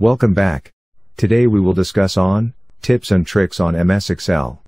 Welcome back. Today we will discuss on tips and tricks on MS Excel.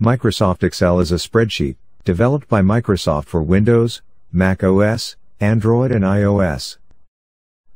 Microsoft Excel is a spreadsheet developed by Microsoft for Windows, Mac OS, Android and iOS.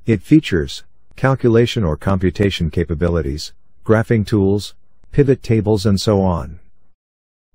It features calculation or computation capabilities, graphing tools, pivot tables and so on.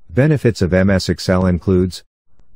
Benefits of MS Excel includes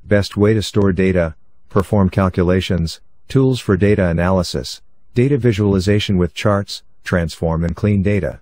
best way to store data, perform calculations, tools for data analysis, data visualization with charts, transform and clean data.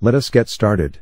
Let us get started.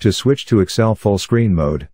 To switch to Excel full screen mode,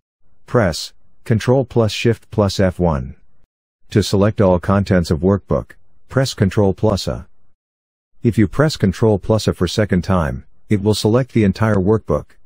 press Ctrl plus Shift plus F1. To select all contents of workbook, press Ctrl plus A. If you press Ctrl plus A for second time, it will select the entire workbook.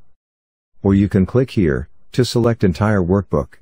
Or you can click here, to select entire workbook.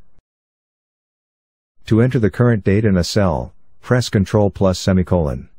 To enter the current date in a cell, press Ctrl plus semicolon.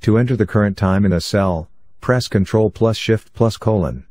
To enter the current time in a cell, press Ctrl plus Shift plus colon.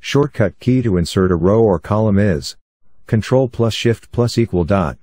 Shortcut key to insert a row or column is Ctrl plus Shift plus equal dot.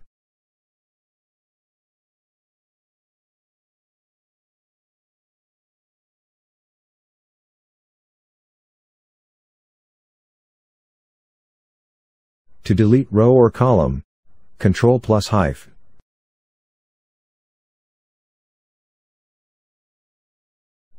To delete row or column, Ctrl plus hyphen.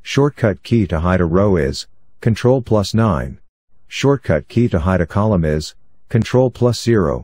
Shortcut key to hide a row is Ctrl plus 9. Shortcut key to hide a column is Ctrl plus 0.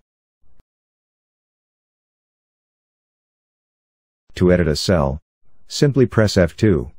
To edit a cell, simply press F2.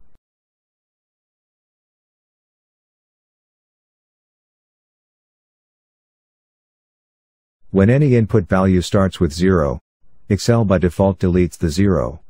When any input value starts with 0, Excel by default deletes the 0.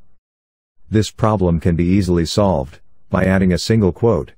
This problem can be easily solved by adding a single quote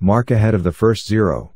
mark ahead of the first 0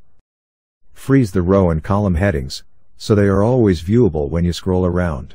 freeze the row and column headings, so they are always viewable when you scroll around.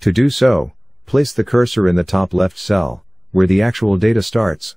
To do so, place the cursor in the top left cell, where the actual data starts.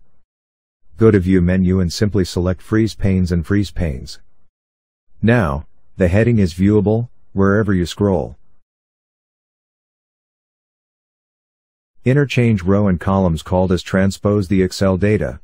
Go to View menu and simply select Freeze Panes and Freeze Panes. Now, the heading is viewable, wherever you scroll. Interchange row and columns called as transpose the Excel data.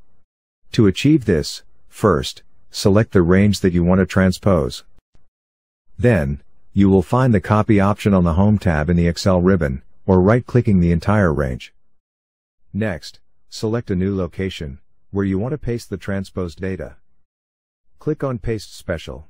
To achieve this, first, select the range that you want to transpose. Then, you will find the Copy option on the Home tab in the Excel ribbon, or right-clicking the entire range. Next, select a new location, where you want to paste the transposed data. Click on Paste Special.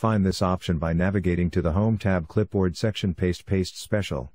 Find this option by navigating to the Home tab Clipboard section Paste Paste Special.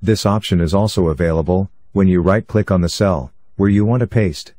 This option is also available when you right-click on the cell where you want to paste.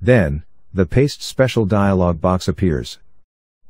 Then, the Paste Special dialog box appears.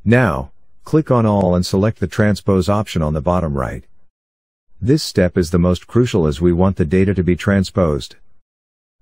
Now, click on All and select the Transpose option on the bottom right. This step is the most crucial as we want the data to be transposed.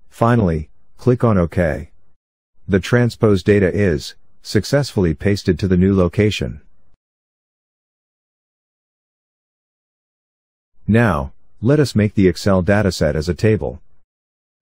Finally, click on OK. The transposed data is successfully pasted to the new location. Now, let us make the Excel dataset as a table.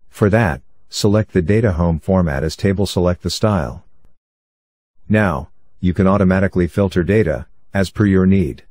For that, select the data home format as table select the style. Now, you can automatically filter data, as per your need.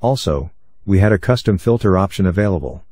Also, we had a custom filter option available.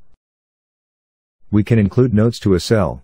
We can include notes to a cell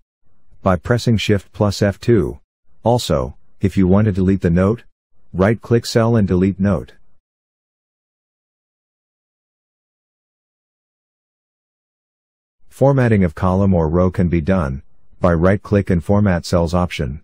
by pressing Shift plus F2. Also, if you want to delete the note, right-click cell and delete note. Formatting of column or row can be done by right-click and Format Cells option.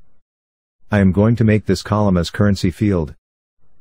I am going to make this column as currency field.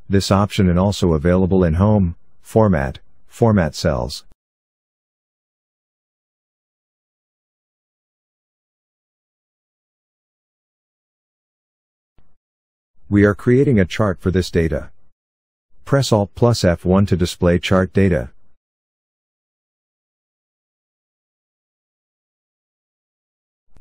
This option is also available in Home, Format, Format Cells. We are creating a chart for this data. Press Alt plus F1 to display chart data.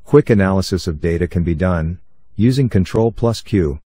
Quick analysis of data can be done using Ctrl plus Q.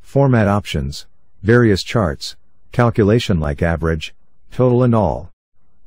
Format options, various charts, calculation like average, total and all.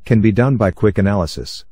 Can be done by quick analysis.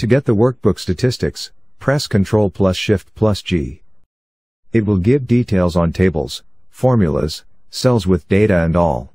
To get the workbook statistics, press Ctrl plus Shift plus G. It will give details on tables, formulas, cells with data and all.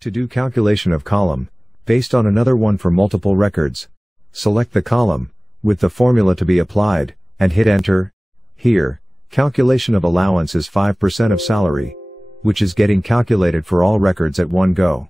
To do calculation of column, based on another one for multiple records, select the column, with the formula to be applied, and hit enter. Here, calculation of allowance is 5% of salary, which is getting calculated for all records at one go.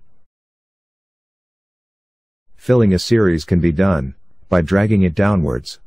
Filling a series can be done, by dragging it downwards.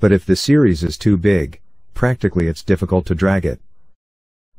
But if the series is too big, practically it's difficult to drag it.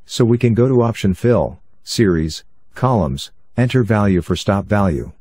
So we can go to option fill, series, columns, enter value for stop value.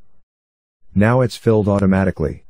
Now it's filled automatically.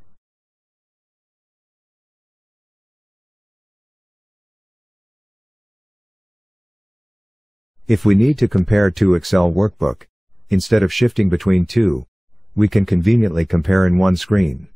If we need to compare two Excel workbook, instead of shifting between two, we can conveniently compare in one screen.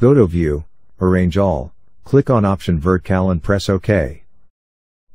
Go to View, Arrange All, click on option Vertical and press OK.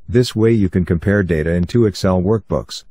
This way you can compare data in two Excel workbooks.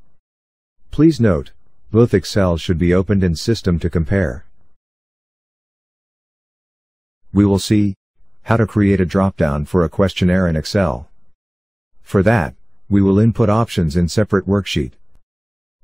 Please note, both Excel should be opened in System to compare. We will see how to create a dropdown for a questionnaire in Excel. For that, we will input options in separate worksheet.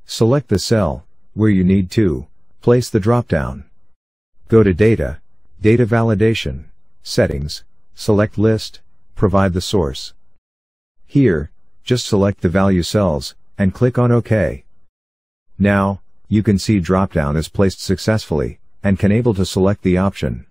Select the cell, where you need to, place the dropdown. Go to Data, Data Validation, Settings, select List, provide the source. Here, just select the value cells, and click on OK. Now, you can see dropdown is placed successfully, and can able to select the option.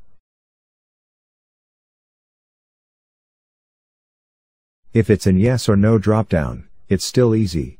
If it's an yes or no dropdown, it's still easy.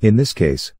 In this case,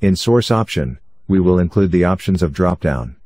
in source option, we will include the options of dropdown.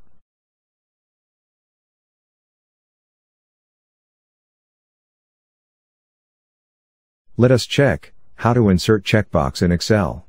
Let us check how to insert checkbox in Excel.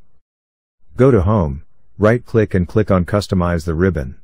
Go to Home, right-click and click on Customize the ribbon.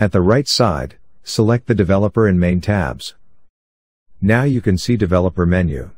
At the right side, select the Developer and Main tabs. Now you can see Developer menu.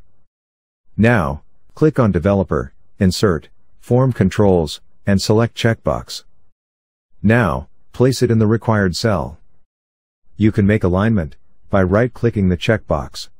Now, click on Developer, Insert, Form Controls, and select Checkbox. Now, place it in the required cell. You can make alignment by right-clicking the checkbox.